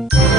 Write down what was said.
you